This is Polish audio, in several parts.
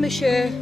Znajdujemy się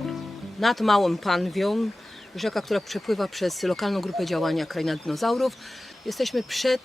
nad Małą Panwią, rzeka, która przepływa przez lokalną grupę działania Kraina Dinozaurów. Jesteśmy przed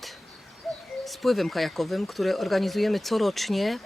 spływem kajakowym, który organizujemy corocznie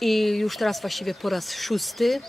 i już teraz właściwie po raz szósty,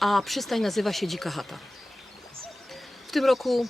a przystań nazywa się Dzika Chata. W tym roku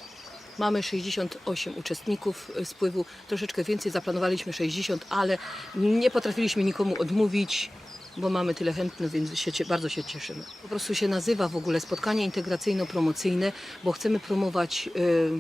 mamy 68 uczestników spływu, troszeczkę więcej, zaplanowaliśmy 60, ale nie potrafiliśmy nikomu odmówić, bo mamy tyle chętnych, więc się, bardzo się cieszymy. Po prostu się nazywa w ogóle spotkanie integracyjno-promocyjne, bo chcemy promować y,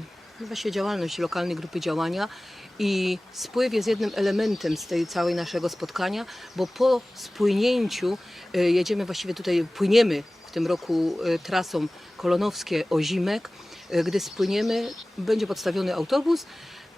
no właśnie działalność lokalnej grupy działania i spływ jest jednym elementem z tej całej naszego spotkania, bo po spłynięciu y, jedziemy właściwie tutaj, płyniemy w tym roku y, trasą Kolonowskie-Ozimek. Y, Gdy spłyniemy, będzie podstawiony autobus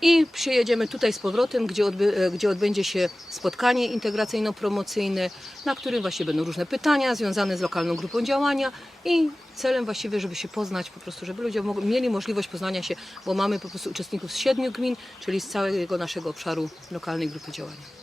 i przyjedziemy tutaj z powrotem, gdzie, odby, e, gdzie odbędzie się spotkanie integracyjno-promocyjne, na którym właśnie będą różne pytania związane z lokalną grupą działania i celem właściwie, żeby się poznać, po prostu, żeby ludzie mieli możliwość poznania się, bo mamy po prostu uczestników z siedmiu gmin, czyli z całego naszego obszaru lokalnej grupy działania.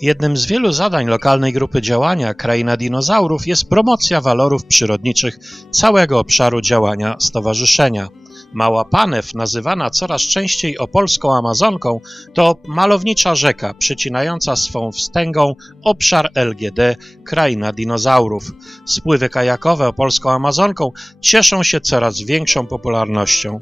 Jednym z wielu zadań lokalnej grupy działania Kraina Dinozaurów jest promocja walorów przyrodniczych całego obszaru działania stowarzyszenia. Mała Panew, nazywana coraz częściej opolską Amazonką, to malownicza rzeka przecinająca swą wstęgą obszar LGD Kraina Dinozaurów. Spływy kajakowe opolską Amazonką cieszą się coraz większą popularnością.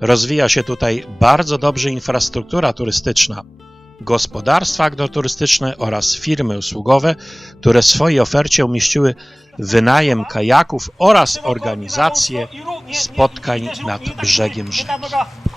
Rozwija się tutaj bardzo dobrze infrastruktura turystyczna gospodarstwa agroturystyczne oraz firmy usługowe, które w swojej ofercie umieściły wynajem kajaków oraz organizację spotkań nad brzegiem rzeki.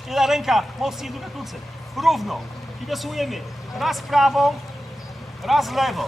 Jedna ręka, mocniej druga krócej. Równo. I wiosłujemy. Raz prawą, raz lewą.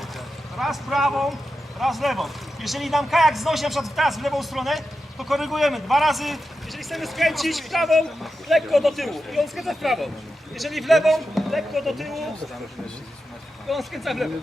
Raz prawą, raz lewą. Jeżeli nam kajak znosi na przykład w lewą stronę, to korygujemy dwa razy. Jeżeli chcemy skręcić w prawą, lekko do tyłu. I on skręca w prawą. Jeżeli w lewą, lekko do tyłu. I on skręca w lewo.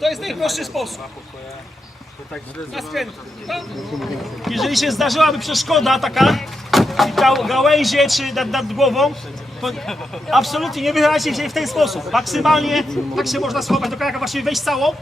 To jest najprostszy sposób. Na skręt. Jeżeli się zdarzyłaby przeszkoda taka, i gał- gałęzie czy nad, nad głową, to absolutnie nie wychylajcie się w ten sposób. Maksymalnie tak się można schować do kajaka, właściwie wejść cało,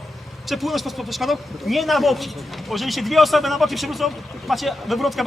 przepłynąć pod przeszkodą, nie na boki. Bo jeżeli się dwie osoby na boki przewrócą, macie wywrotkę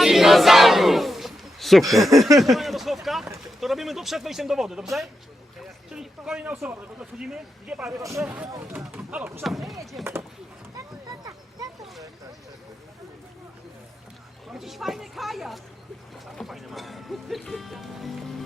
morowaną. Super. Do schowka, to robimy to przed wejściem do wody, dobrze? Czyli kolejna osoba, to wchodzimy, dwie pary wasze. Halo, puszczamy. Jakiś fajny kajak.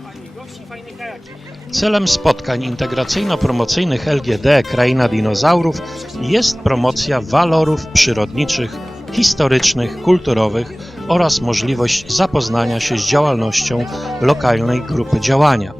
Fajni gości, fajne kajaki. Celem spotkań integracyjno-promocyjnych LGD Kraina Dinozaurów jest promocja walorów przyrodniczych, historycznych, kulturowych oraz możliwość zapoznania się z działalnością lokalnej grupy działania.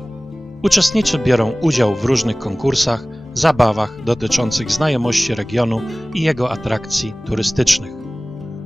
Uczestnicy biorą udział w różnych konkursach, zabawach dotyczących znajomości regionu i jego atrakcji turystycznych.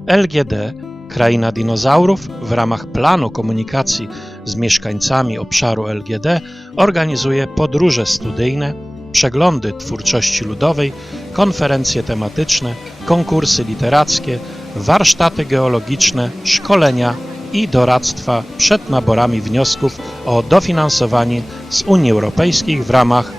LGD Kraina Dinozaurów w ramach planu komunikacji z mieszkańcami obszaru LGD organizuje podróże studyjne, przeglądy twórczości ludowej, konferencje tematyczne, konkursy literackie, warsztaty geologiczne, szkolenia i doradztwa przed naborami wniosków o dofinansowanie z Unii Europejskiej w ramach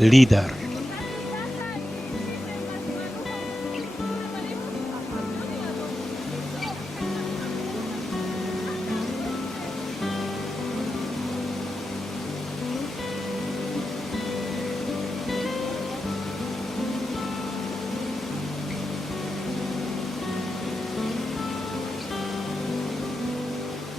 LIDER.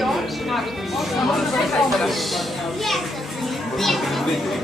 Yes, it's like, yes,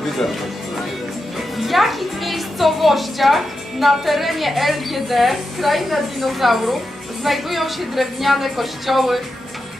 it's like. W jakich miejscowościach Na terenie LGD, kraina dinozaurów, znajdują się drewniane kościoły.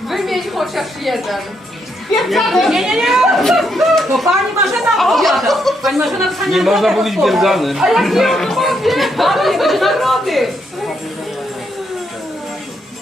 Wymień chociaż jeden. Nie, nie, nie! To pani Marzena odpowiada. Pani Marzena dostanie Nie można nagrodę słowa. wiedzanym. A jak nie odpowiem? Pani nie będzie nagrody.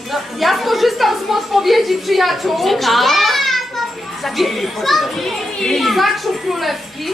No, ja skorzystam z odpowiedzi przyjaciół. Zakrzuk królewski.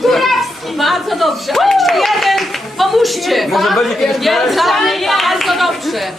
Królewski. Bardzo dobrze. A jeszcze jeden. Pomóżcie. Może będzie kiedyś Jędzany, bardzo dobrze.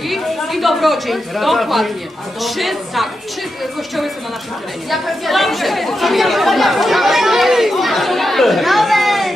I, I dobrodziej, dokładnie. Trzy, tak, trzy kościoły są na naszym terenie. Ja pewnie Dobrze.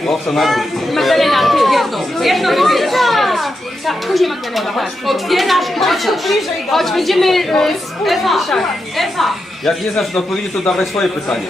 Owca na. Magdalena, ty jedną. Jedną wybierasz. Tak, później Magdalena, chodź. Otwierasz, chodź bliżej. Chodź, będziemy... e, Ewa, Ewa. Jak nie znasz odpowiedzi, to dawaj swoje pytanie.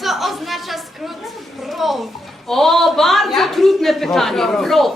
Co oznacza skrót PRO? O, bardzo trudne pytanie. Prof.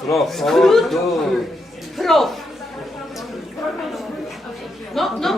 Pro. Prof. No, no.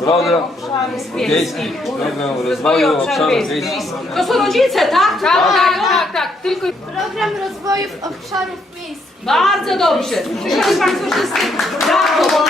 Program wiejski. Program rozwoju obszarów wiejskich. To są rodzice, tak? Tak, tak, tak, tak. Tylko Program rozwoju obszarów miejskich. bardzo dobrze. Słyszeli Państwo wszyscy? Brawo,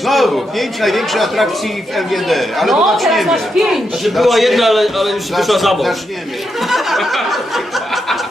Znowu, pięć największych atrakcji w LGD, ale No, to teraz zaczniemy. masz pięć. Była jedna, ale, ale już wyszła za bok. Zaczniemy.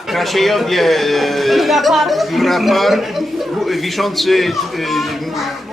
Krasiejowie, e, Jura Park, wiszący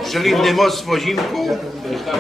e, żeliwny most w Ozimku.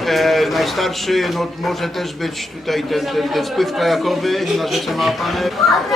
E, najstarszy, no może też być tutaj ten, ten, ten spływ kajakowy na rzece Małapane.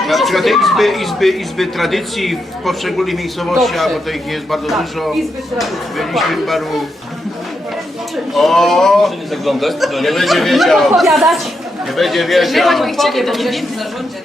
Na przykład te izby, izby, izby tradycji w poszczególnych miejscowościach, bo tych jest bardzo dużo. Byliśmy w paru... O, Nie zaglądać, to nie będzie wiedział, nie będzie wiedział. Zarządzie.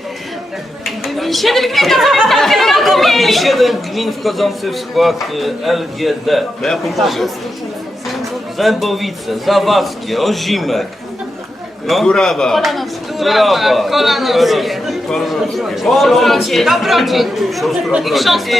Siedem gmin na tym roku mieli. Siedem gmin wchodzących w skład y, LGD. No ja pomogę. Zębowice, Zawadzkie, Ozimek. No, Kurawa. Turawa, Kolanowskie. Dobrodziej.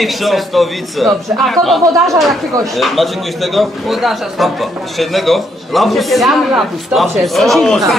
i Chrząstowice. Dobrze, a kogo wodarza jakiegoś? E, Macie kogoś tego? Wodarza. Lampa. Jeszcze jednego? Labus. Jan Labus, dobrze, Sozinka.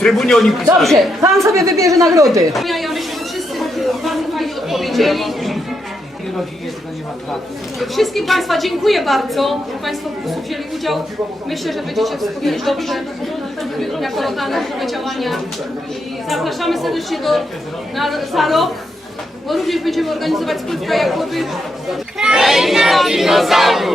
Trybunie Olimpijskiej. Dobrze, pan sobie wybierze nagrody. Ja, myślę, że wszyscy bardzo odpowiedzieli. Wszystkim Państwa dziękuję bardzo, że Państwo po prostu wzięli udział. Myślę, że będziecie wspominać dobrze jako lokalne grupy działania. I zapraszamy serdecznie do, na, za rok, bo również będziemy organizować spływ kajakowy.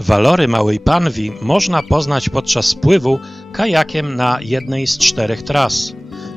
Walory Małej Panwi można poznać podczas spływu kajakiem na jednej z czterech tras.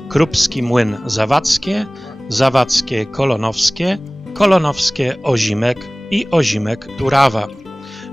Krupski Młyn Zawadzkie, Zawadzkie Kolonowskie, Kolonowskie Ozimek i Ozimek Turawa.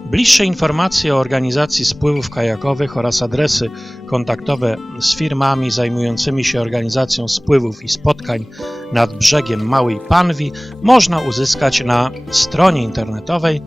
Bliższe informacje o organizacji spływów kajakowych oraz adresy kontaktowe z firmami zajmującymi się organizacją spływów i spotkań nad brzegiem Małej Panwi można uzyskać na stronie internetowej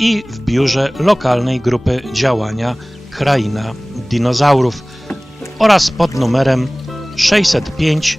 i w biurze lokalnej grupy działania Kraina Dinozaurów oraz pod numerem 605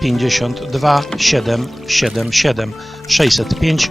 052 777 605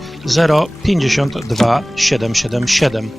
052 777.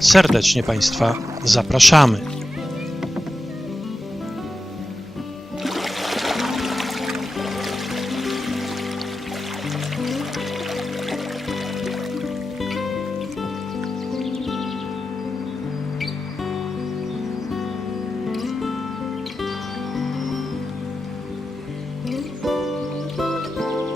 Serdecznie Państwa zapraszamy.